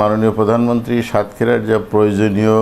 মাননীয় প্রধানমন্ত্রী সাতক্ষীরার যা প্রয়োজনীয়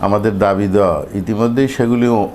আমাদের দাবি দেওয়া, ইতিমধ্যেই সেগুলি অ-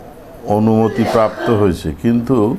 অনুমতি প্রাপ্ত হয়েছে। কিন্তু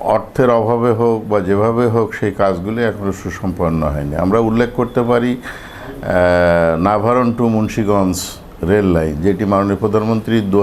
অর্থের অভাবে হোক বা যেভাবে হোক সেই কাজগুলি এখনও সুসম্পন্ন হয়নি। আমরা উল্লেখ করতে পারি Navaran to Munshiganj rail line, যেটি মাননীয় প্রধানমন্ত্রী দু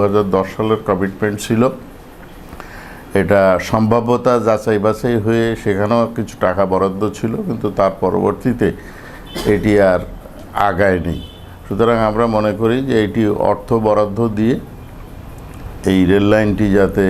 সালের কমিটমেন্ট ছিল। এটা সম্ভাব্যতা যাচাই বাছাই হয়ে সেখানেও কিছু টাকা বরাদ্দ ছিল, কিন্তু তার পরবর্তীতে এটি আর আগায় নেই। সুতরাং আমরা মনে করি যে এটি অর্থ বরাদ্দ দিয়ে এই রেল লাইনটি যাতে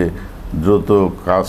দ্রুত কাজ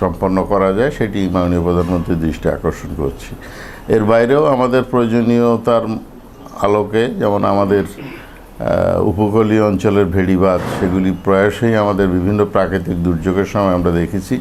সম্পন্ন করা যায়, সেটি মাননীয় প্রধানমন্ত্রীর দৃষ্টি আকর্ষণ করছি। এর বাইরেও আমাদের প্রয়োজনীয়তার আলোকে যেমন আমাদের উপকূলীয় অঞ্চলের ভেড়িবাঁধ সেগুলি প্রায়শই আমাদের বিভিন্ন প্রাকৃতিক দুর্যোগের সময় আমরা দেখেছি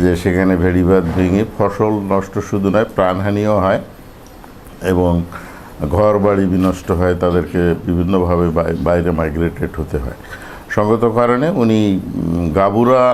যে সেখানে ভেড়িবাঁধ ভেঙে ফসল নষ্ট শুধু নয়, প্রাণহানিও হয়। এবং ঘর বাড়ি বিনষ্ট হয়, তাদেরকে বিভিন্নভাবে বাইরে মাইগ্রেটেড হতে হয়। সঙ্গত কারণে উনি গাবুরা,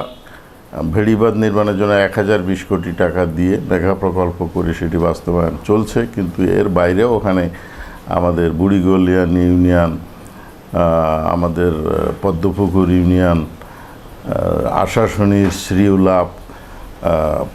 ভেড়িবাঁধ নির্মাণের জন্য এক হাজার বিশ কোটি টাকা দিয়ে মেঘা প্রকল্প করে সেটি বাস্তবায়ন চলছে, কিন্তু এর বাইরেও ওখানে আমাদের বুড়িগলিয়ান ইউনিয়ন আমাদের পদ্মপুকুর ইউনিয়ন আশাশনির শ্রীউলাপ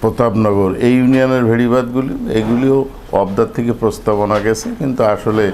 প্রতাপনগর এই ইউনিয়নের ভেড়িবাদগুলি, এগুলিও অবদার থেকে প্রস্তাবনা গেছে, কিন্তু আসলে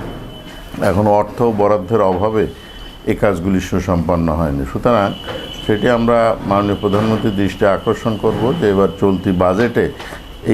এখন অর্থ বরাদ্দের অভাবে এ কাজগুলি সুসম্পন্ন হয়নি। সুতরাং সেটি আমরা মাননীয় প্রধানমন্ত্রীর দৃষ্টি আকর্ষণ করব যে এবার চলতি বাজেটে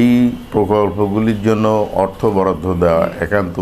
এই প্রকল্পগুলির জন্য অর্থ বরাদ্দ দেওয়া একান্ত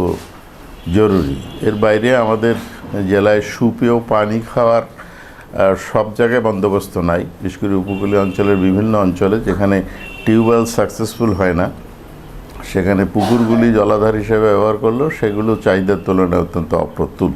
জরুরি। এর বাইরে আমাদের জেলায় সুপেয় পানি খাওয়ার সব জায়গায় বন্দোবস্ত নাই। বিশেষ করে উপকূলীয় অঞ্চলের বিভিন্ন অঞ্চলে যেখানে টিউবওয়েল সাকসেসফুল হয় না, সেখানে পুকুরগুলি জলাধার হিসেবে ব্যবহার করলেও সেগুলো চাহিদার তুলনায় অত্যন্ত অপ্রতুল।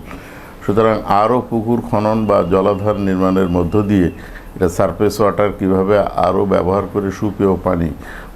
সুতরাং আরও পুকুর খনন বা জলাধার নির্মাণের মধ্য দিয়ে এটা সারফেস ওয়াটার কীভাবে আরও ব্যবহার করে সুপেয় পানি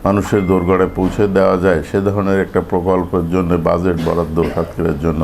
মানুষের দোরগড়ে পৌঁছে দেওয়া যায়, সে ধরনের একটা প্রকল্পের জন্য বাজেট বরাদ্দ সাতক্ষীরার জন্য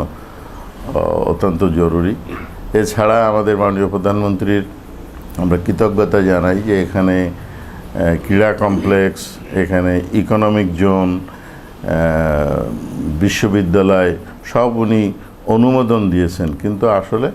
অত্যন্ত জরুরি। এছাড়া আমাদের মাননীয় প্রধানমন্ত্রীর আমরা কৃতজ্ঞতা জানাই যে এখানে ক্রীড়া কমপ্লেক্স, এখানে ইকোনমিক জোন বিশ্ববিদ্যালয়, সব উনি অনুমোদন দিয়েছেন। কিন্তু আসলে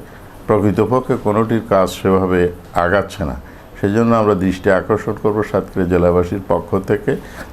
প্রকৃতপক্ষে কোনোটির কাজ সেভাবে আগাচ্ছে না। সেজন্য আমরা দৃষ্টি আকর্ষণ করব সাতক্ষীরা জেলাবাসীর পক্ষ থেকে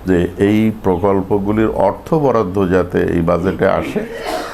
যে এই প্রকল্পগুলির অর্থ বরাদ্দ যাতে এই বাজেটে আসে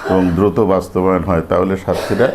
এবং দ্রুত বাস্তবায়ন হয়, তাহলে সাতক্ষীরা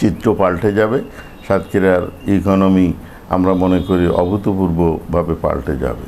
চিত্র পাল্টে যাবে সাতক্ষীরার ইকোনমি আমরা মনে করি অভূতপূর্বভাবে পাল্টে যাবে।